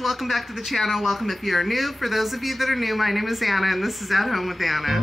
welcome back to the channel. Welcome if you are new. For those of you that are new, my name is Anna and this is At Home with Anna.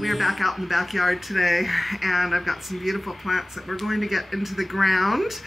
We are back out in the backyard today and I've got some beautiful plants that we're going to get into the ground.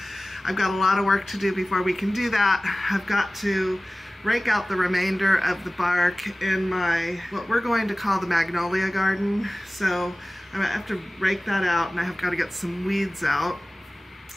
I've got a lot of work to do before we can do that. I've got to rake out the remainder of the bark in my, what we're going to call the magnolia garden. So I have to rake that out and I have got to get some weeds out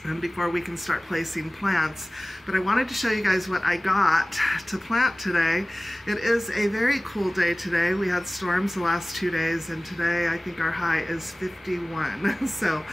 um, before we can start placing plants. But I wanted to show you guys what I got to plant today. It is a very cool day today. We had storms the last two days and today I think our high is 51. so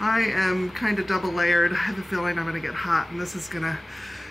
I am kind of double layered. I have a feeling I'm gonna get hot and this is gonna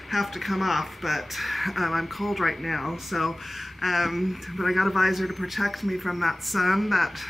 have to come off, but um, I'm cold right now. So, um, but I got a visor to protect me from that sun that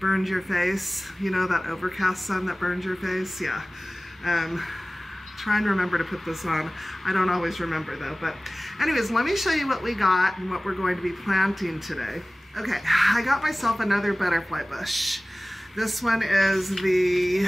burns your face. You know, that overcast sun that burns your face? Yeah. Um, trying to remember to put this on. I don't always remember though, but anyways, let me show you what we got and what we're going to be planting today. Okay, I got myself another butterfly bush. This one is the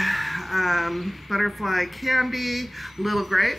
um, Butterfly Candy Little Grape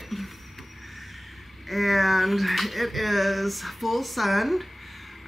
and it is full sun,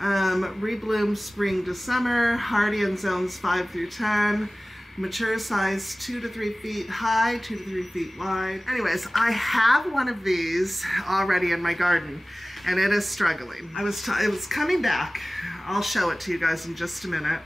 um, rebloom spring to summer, hardy in zones 5 through 10, mature size 2 to 3 feet high, 2 to 3 feet wide. Anyways, I have one of these already in my garden and it is struggling. I was, it was coming back. I'll show it to you guys in just a minute.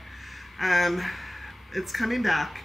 Um, it's coming back,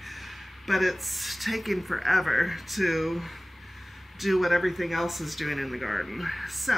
but it's taking forever to do what everything else is doing in the garden. So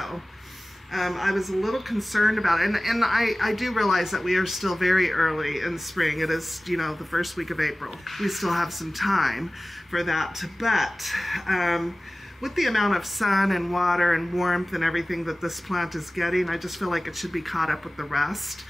um, I was a little concerned about it. And, and I, I do realize that we are still very early in spring. It is, you know, the first week of April. We still have some time for that. But um, with the amount of sun and water and warmth and everything that this plant is getting, I just feel like it should be caught up with the rest.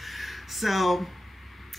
So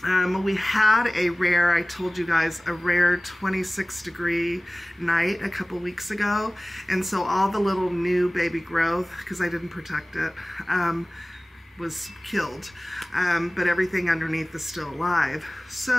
um, we had a rare, I told you guys, a rare 26 degree night a couple weeks ago. And so all the little new baby growth, because I didn't protect it, um, was killed. Um, but everything underneath is still alive. So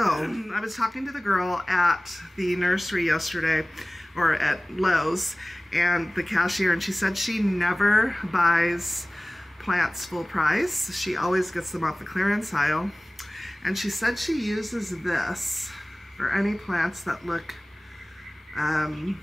I was talking to the girl at the nursery yesterday, or at Lowe's, and the cashier, and she said she never buys plants full price. She always gets them off the clearance aisle. And she said she uses this for any plants that look, um,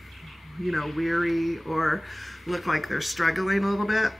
you know, weary or look like they're struggling a little bit.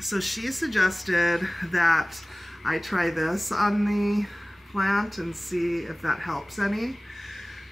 So she suggested that I try this on the plant and see if that helps any.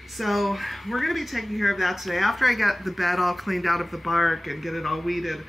So we're going to be taking care of that today. After I get the bed all cleaned out of the bark and get it all weeded,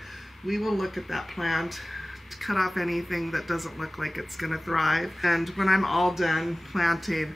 we will look at that plant cut off anything that doesn't look like it's gonna thrive. And when I'm all done planting,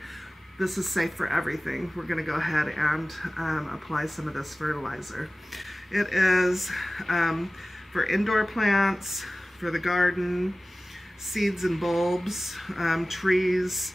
this is safe for everything. We're gonna go ahead and um, apply some of this fertilizer. It is um, for indoor plants, for the garden, seeds and bulbs, um, trees,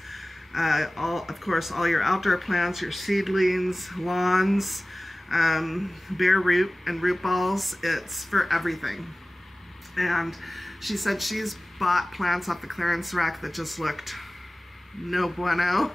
uh, all, of course, all your outdoor plants, your seedlings, lawns, um, bare root and root balls. It's for everything. And she said she's bought plants off the clearance rack that just looked no bueno.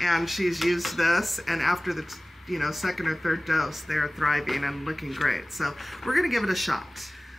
And she's used this and after the you know second or third dose they're thriving and looking great. So we're gonna give it a shot.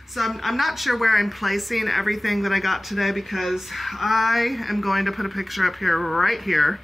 So I'm, I'm not sure where I'm placing everything that I got today because I am going to put a picture up here right here.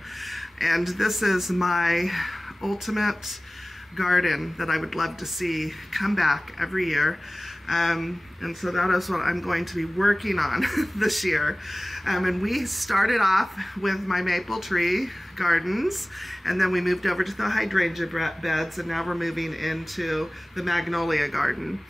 And this is my ultimate garden that I would love to see come back every year. Um, and so that is what I'm going to be working on this year. Um, and we started off with my maple tree gardens, and then we moved over to the hydrangea beds, and now we're moving into the magnolia garden.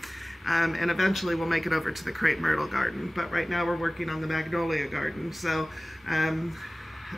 Um, and eventually we'll make it over to the crepe myrtle garden. But right now we're working on the magnolia garden. So um,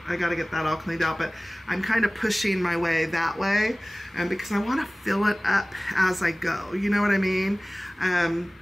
I got to get that all cleaned out, but I'm kind of pushing my way that way um, because I want to fill it up as I go. You know what I mean? Um,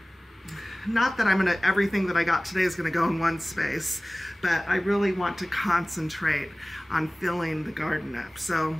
not that I'm gonna, everything that I got today is gonna go in one space, but I really want to concentrate on filling the garden up. So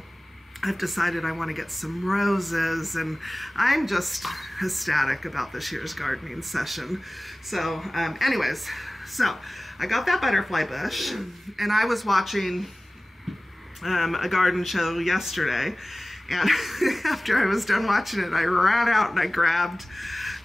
I've decided I want to get some roses and I'm just ecstatic about this year's gardening session. So um, anyways, so I got that butterfly bush and I was watching um, a garden show yesterday. And after I was done watching it, I ran out and I grabbed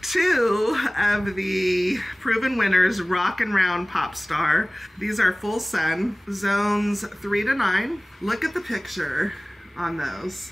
two of the proven winners, Rock and Round Pop Star. These are full sun, zones three to nine. Look at the picture on those.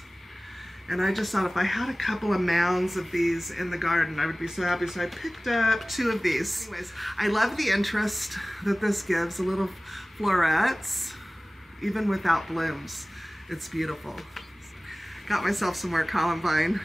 And I just thought if I had a couple of mounds of these in the garden, I would be so happy. So I picked up two of these. Anyways, I love the interest that this gives, a little florets, even without blooms. It's beautiful. Got myself some more columbine.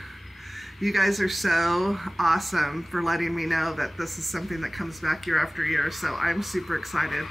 You guys are so awesome for letting me know that this is something that comes back year after year. So I'm super excited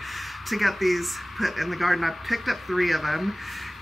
to get these put in the garden. I picked up three of them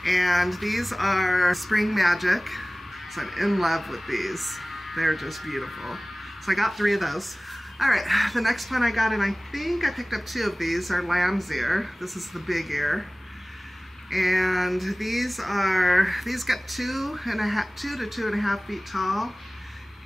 and these are Spring Magic. So I'm in love with these. They're just beautiful. So I got three of those. All right, the next one I got, and I think I picked up two of these, are lamb's ear. This is the big ear. And these are, these get two and a half, two to two and a half feet tall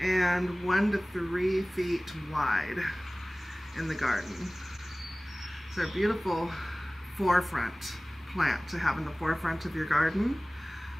and one to three feet wide in the garden. So a beautiful forefront plant to have in the forefront of your garden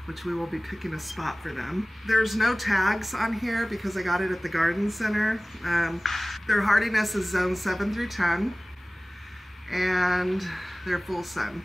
which we will be picking a spot for them. There's no tags on here because I got it at the garden center. Um, their hardiness is zone 7 through 10 and they're full sun.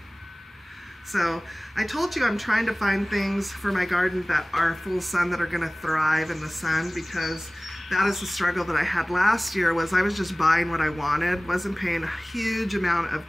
So I told you I'm trying to find things for my garden that are full sun that are going to thrive in the sun because that is the struggle that I had last year was I was just buying what I wanted, wasn't paying a huge amount of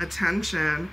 attention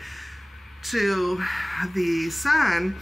to the sun.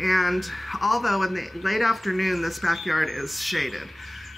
And although in the late afternoon this backyard is shaded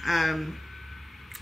um,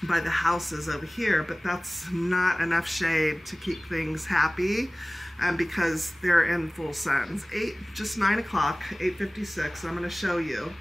by the houses over here, but that's not enough shade to keep things happy um, because they're in full sun. Eight, just nine o'clock, 8.56. I'm gonna show you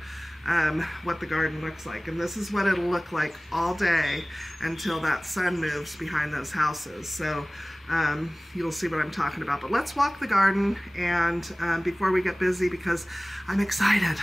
um, what the garden looks like. And this is what it'll look like all day until that sun moves behind those houses. So um, you'll see what I'm talking about. But let's walk the garden and um, before we get busy because I'm excited.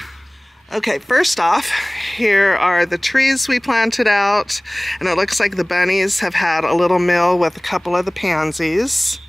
Okay, first off, here are the trees we planted out, and it looks like the bunnies have had a little meal with a couple of the pansies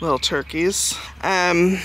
little turkeys. Um,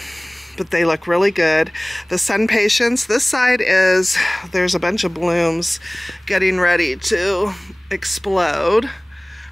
but they look really good. The SunPatiens, this side is, there's a bunch of blooms getting ready to explode,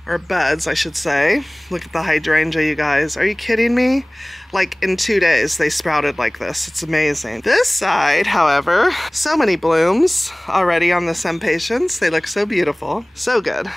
or buds, I should say. Look at the hydrangea, you guys. Are you kidding me? Like in two days, they sprouted like this. It's amazing. This side, however, so many blooms already on the SunPatiens. They look so beautiful. So good.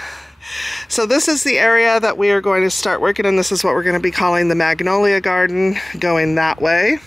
So this is the area that we are going to start working in. This is what we're going to be calling the Magnolia Garden, going that way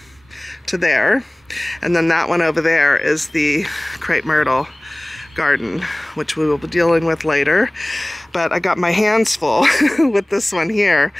to there. And then that one over there is the crepe myrtle garden, which we will be dealing with later. But I got my hands full with this one here.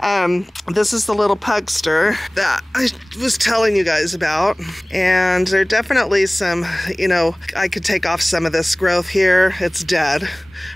Um, this is the little pugster that I was telling you guys about. And there are definitely some, you know, I could take off some of this growth here. It's dead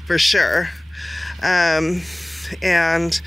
for sure. Um, and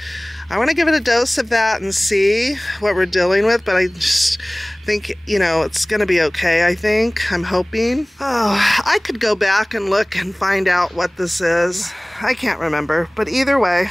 I want to give it a dose of that and see what we're dealing with, but I just think, you know, it's going to be okay, I think. I'm hoping. Oh, I could go back and look and find out what this is. I can't remember, but either way,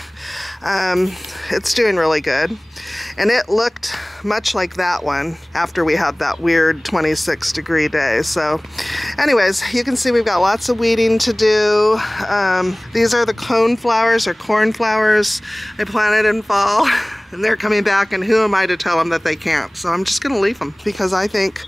um, it's doing really good. And it looked much like that one after we had that weird 26 degree day. So anyways, you can see we've got lots of weeding to do. Um, these are the cone flowers or corn flowers I planted in fall. and they're coming back and who am I to tell them that they can't? So I'm just gonna leave them because I think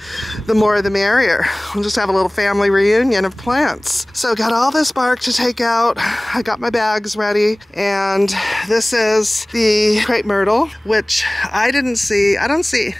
the more the merrier. We'll just have a little family reunion of plants. So got all this bark to take out. I got my bags ready and this is the crepe myrtle, which I didn't see, I don't see,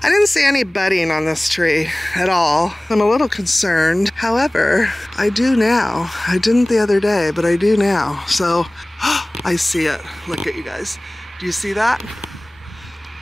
I didn't see any budding on this tree at all. I'm a little concerned. However, I do now. I didn't the other day, but I do now. So I see it. Look at you guys. Do you see that?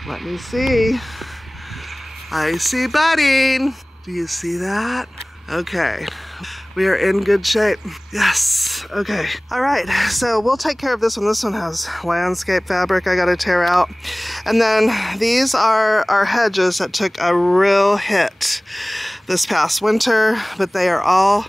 Let me see. I see budding. Do you see that? Okay, we are in good shape. Yes, okay. All right, so we'll take care of this one. This one has landscape fabric I gotta tear out. And then these are our hedges that took a real hit this past winter, but they are all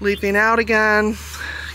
leaping out again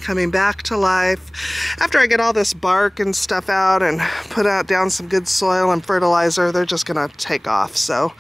coming back to life. After I get all this bark and stuff out and put out down some good soil and fertilizer, they're just gonna take off. So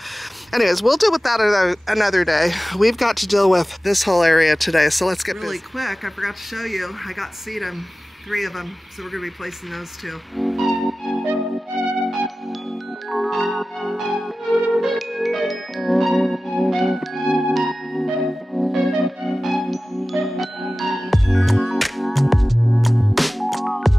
anyways, we'll deal with that another, another day. We've got to deal with this whole area today, so let's get really busy. quick. I forgot to show you. I got sedum, three of them, so we're gonna be placing those too.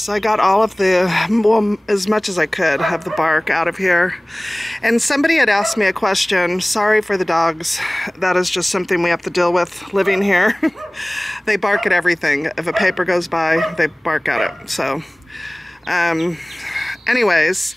So I got all of the, well, as much as I could of the bark out of here. And somebody had asked me a question. Sorry for the dogs. That is just something we have to deal with living here. they bark at everything. If a paper goes by, they bark at it. So, um, anyways,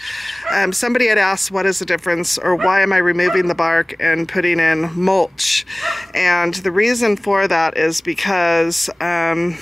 um, somebody had asked what is the difference or why am I removing the bark and putting in mulch? And the reason for that is because um,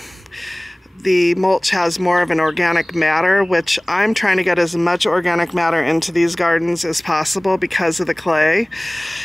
the mulch has more of an organic matter, which I'm trying to get as much organic matter into these gardens as possible because of the clay.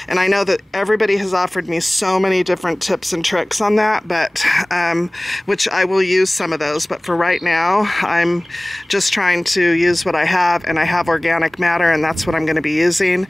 And I know that everybody has offered me so many different tips and tricks on that, but um, which I will use some of those. But for right now, I'm just trying to use what I have, and I have organic matter, and that's what I'm going to be using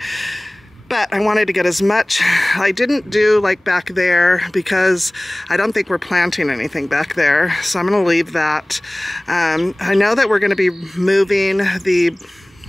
but I wanted to get as much. I didn't do like back there because I don't think we're planting anything back there. So I'm gonna leave that. Um, I know that we're gonna be moving the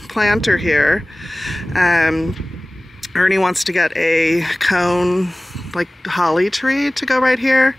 planter here. Um, Ernie wants to get a cone like holly tree to go right here.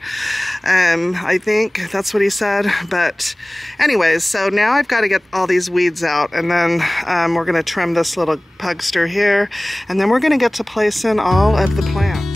Um, I think that's what he said. But anyways, so now I've got to get all these weeds out and then um, we're going to trim this little pugster here and then we're going to get to place in all of the plants.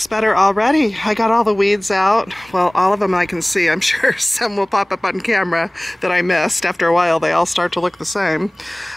Looks better already. I got all the weeds out. Well, all of them I can see. I'm sure some will pop up on camera that I missed. After a while, they all start to look the same.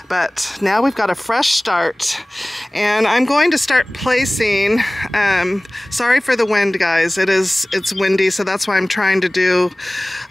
But now we've got a fresh start. And I'm going to start placing, um, sorry for the wind, guys. It is, it's windy, so that's why I'm trying to do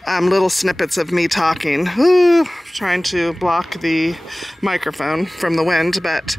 um, little snippets of me talking. Ooh, trying to block the microphone from the wind, but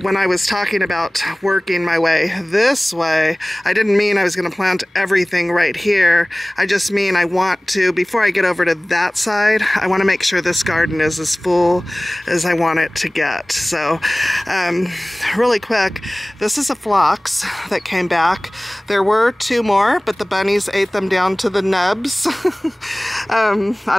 when I was talking about working my way this way, I didn't mean I was going to plant everything right here. I just mean I want to, before I get over to that side, I want to make sure this garden is as full as I want it to get. So, um, really quick, this is a phlox that came back. There were two more, but the bunnies ate them down to the nubs. um, I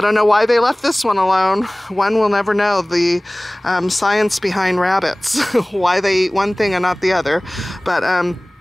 don't know why they left this one alone. One will never know the um, science behind rabbits, why they eat one thing and not the other. But um,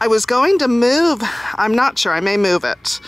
I was going to move, I'm not sure, I may move it.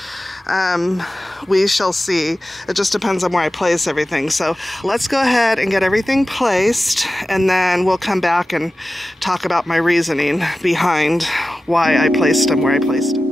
Um, we shall see. It just depends on where I place everything. So let's go ahead and get everything placed and then we'll come back and talk about my reasoning behind why I placed them where I placed them.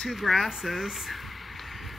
Two grasses.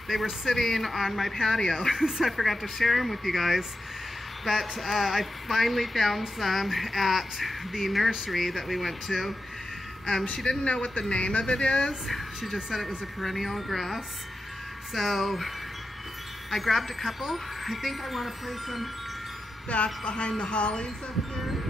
They were sitting on my patio, so I forgot to share them with you guys. But uh, I finally found some at the nursery that we went to. Um, she didn't know what the name of it is. She just said it was a perennial grass. So I grabbed a couple. I think I want to place them back behind the hollies up here.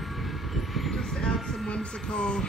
Just to add some whimsical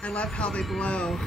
I love how they blow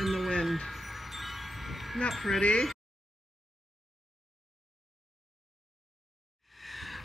in the wind. That pretty?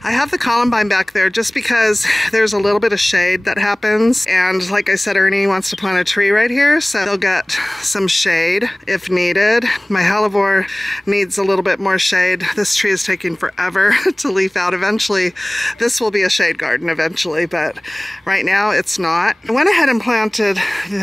I have the columbine back there just because there's a little bit of shade that happens. And like I said, Ernie wants to plant a tree right here, so they'll get some shade if needed. My hellebore needs a little bit more shade. This tree is taking forever to leaf out. Eventually, this will be a shade garden eventually, but right now it's not. I went ahead and planted,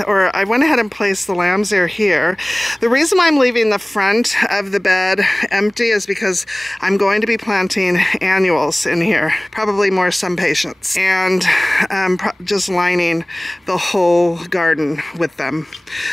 or I went ahead and placed the lamb's ear here. The reason I'm leaving the front of the bed empty is because I'm going to be planting annuals in here, probably more SunPatiens, and um, just lining the whole garden with them.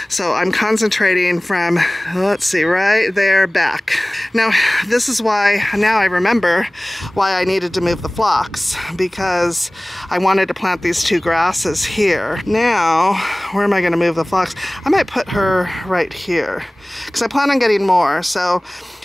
So I'm concentrating from, let's see, right there back. Now, this is why, now I remember why I needed to move the phlox, because I wanted to plant these two grasses here. Now, where am I gonna move the phlox? I might put her right here, because I plan on getting more, so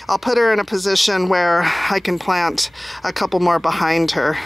I'll put her in a position where I can plant a couple more behind her.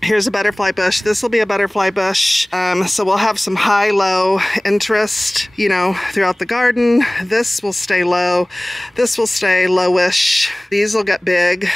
Here's a butterfly bush. This will be a butterfly bush. Um, so we'll have some high-low interest, you know, throughout the garden. This will stay low. This will stay lowish. These will get big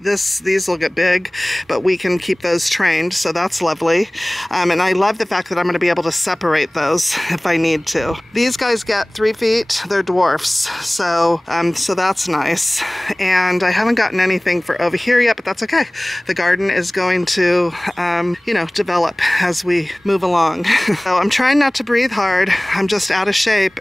this these will get big, but we can keep those trained, so that's lovely. Um, and I love the fact that I'm going to be able to separate those if I need to. These guys get three feet. They're dwarfs, so um, so that's nice. And I haven't gotten anything for over here yet, but that's okay. The garden is going to, um, you know, develop as we move along. so I'm trying not to breathe hard. I'm just out of shape,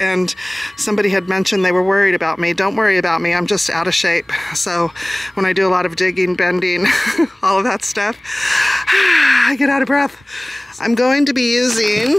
and somebody had mentioned they were worried about me. Don't worry about me. I'm just out of shape. So when I do a lot of digging, bending, all of that stuff. I get out of breath. I'm going to be using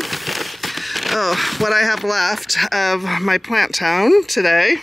oh, what I have left of my Plant-tone today.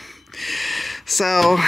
So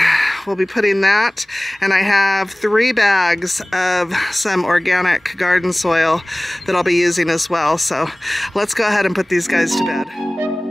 we'll be putting that and I have three bags of some organic garden soil that I'll be using as well. So let's go ahead and put these guys to bed.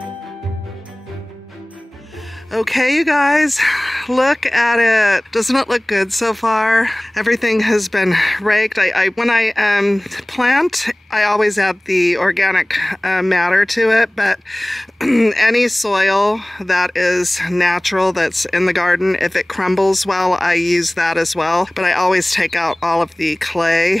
Okay, you guys, look at it. Doesn't it look good so far? Everything has been raked. I, I When I um, plant, I always add the organic uh, matter to it, but any soil that is natural that's in the garden, if it crumbles well, I use that as well. But I always take out all of the clay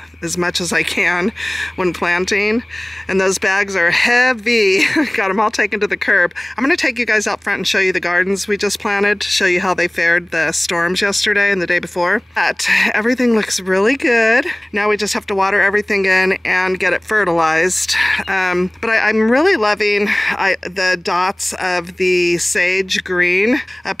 as much as I can when planting. And those bags are heavy. Got them all taken to the curb. I'm gonna take you guys out front and show you the gardens we just planted, show you how they fared the storms yesterday and the day before. But everything looks really good. Now we just have to water everything in and get it fertilized. Um, but I, am really loving I, the dots of the sage green up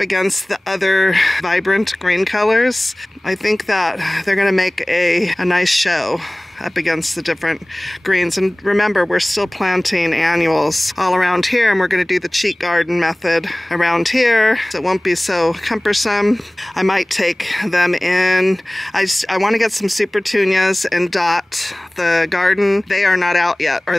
against the other vibrant green colors. I think that they're gonna make a, a nice show go up against the different greens. And remember, we're still planting annuals all around here, and we're going to do the cheat garden method around here, so it won't be so cumbersome. I might take them in. I, I want to get some supertunias and dot the garden. They are not out yet, or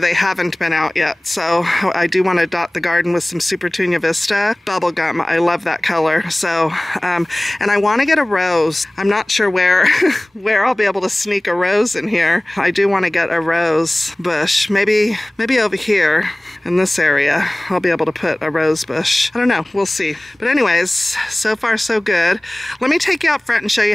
they haven't been out yet, so I do want to dot the garden with some supertunia vista bubblegum. I love that color. So, um, and I want to get a rose. I'm not sure where, where I'll be able to sneak a rose in here. I do want to get a rose bush. Maybe, maybe over here in this area, I'll be able to put a rose bush. I don't know, we'll see. But anyways, so far so good. Let me take you out front and show you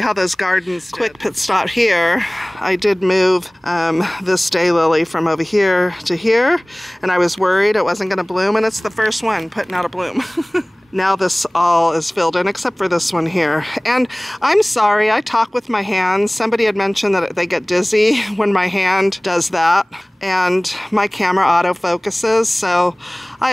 how those gardens did. Quick pit stop here. I did move um, this daylily from over here to here, and I was worried it wasn't gonna bloom, and it's the first one putting out a bloom. now this all is filled in except for this one here. And I'm sorry, I talk with my hands. Somebody had mentioned that they get dizzy when my hand does that and my camera auto focuses, so I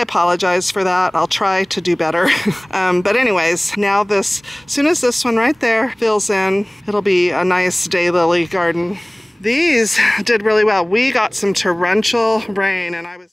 apologize for that. I'll try to do better. um, but anyways, now this, as soon as this one right there fills in, it'll be a nice daylily garden. These did really well. We got some torrential rain and I was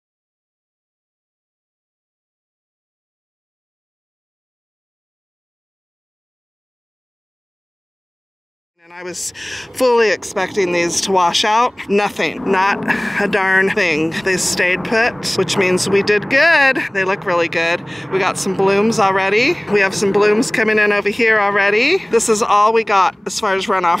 And I was fully expecting these to wash out. Nothing, not a darn thing. They stayed put, which means we did good. They look really good. We got some blooms already. We have some blooms coming in over here already. This is all we got as far as runoff.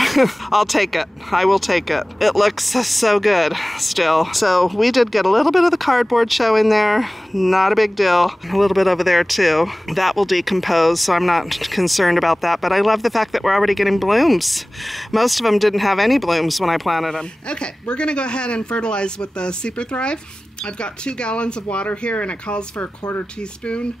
I'll take it. I will take it. It looks so good still. So we did get a little bit of the cardboard showing there. Not a big deal. A little bit over there too. That will decompose, so I'm not concerned about that. But I love the fact that we're already getting blooms. Most of them didn't have any blooms when I planted them. Okay, we're gonna go ahead and fertilize with the Super Thrive. I've got two gallons of water here and it calls for a quarter teaspoon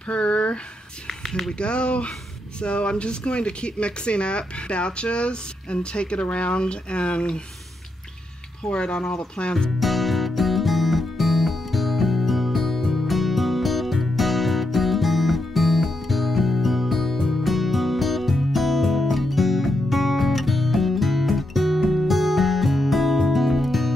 per, here we go. So I'm just going to keep mixing up batches and take it around and pour it on all the plants.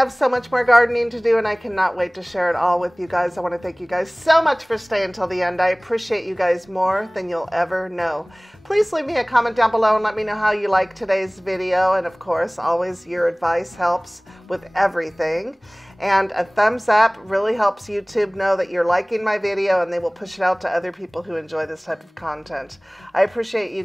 Have so much more gardening to do and I cannot wait to share it all with you guys. I want to thank you guys so much for staying till the end. I appreciate you guys more than you'll ever know. Please leave me a comment down below and let me know how you like today's video. And of course, always your advice helps with everything. And a thumbs up really helps YouTube know that you're liking my video and they will push it out to other people who enjoy this type of content. I appreciate you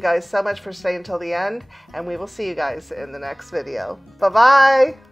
guys so much for staying till the end and we will see you guys in the next video. Bye-bye!